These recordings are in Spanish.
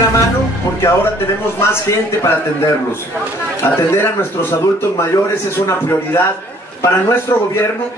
La mano porque ahora tenemos más gente para atenderlos. Atender a nuestros adultos mayores es una prioridad para nuestro gobierno,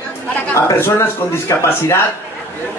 a personas con discapacidad.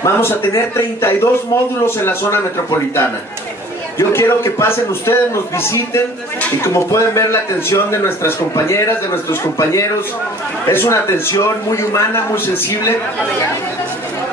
Vamos a tener 32 módulos en la zona metropolitana. Yo quiero que pasen ustedes, nos visiten y como pueden ver la atención de nuestras compañeras, de nuestros compañeros, es una atención muy humana, muy sensible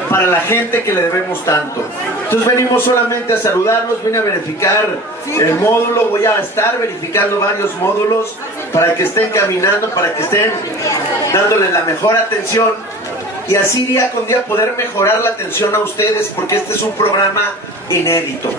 para la gente que le debemos tanto. Entonces venimos solamente a saludarlos, vine a verificar el módulo, voy a estar verificando varios módulos para que estén caminando, para que estén dándoles la mejor atención y así día con día poder mejorar la atención a ustedes porque este es un programa inédito.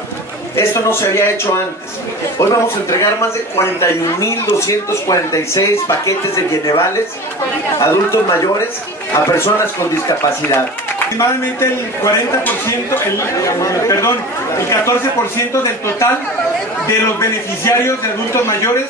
Esto no se había hecho antes. Hoy vamos a entregar más de 41.246 paquetes de bienevales adultos mayores, a personas con discapacidad. Aproximadamente el 40%, el, perdón, el 14% del total de los beneficiarios de adultos mayores,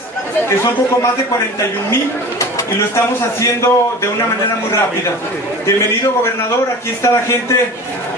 que son poco más de 41 mil, y lo estamos haciendo de una manera muy rápida. Bienvenido gobernador, aquí está la gente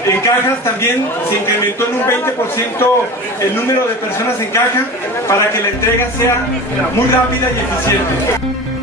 en cajas, también se incrementó en un 20% el número de personas en caja para que la entrega sea muy rápida y eficiente.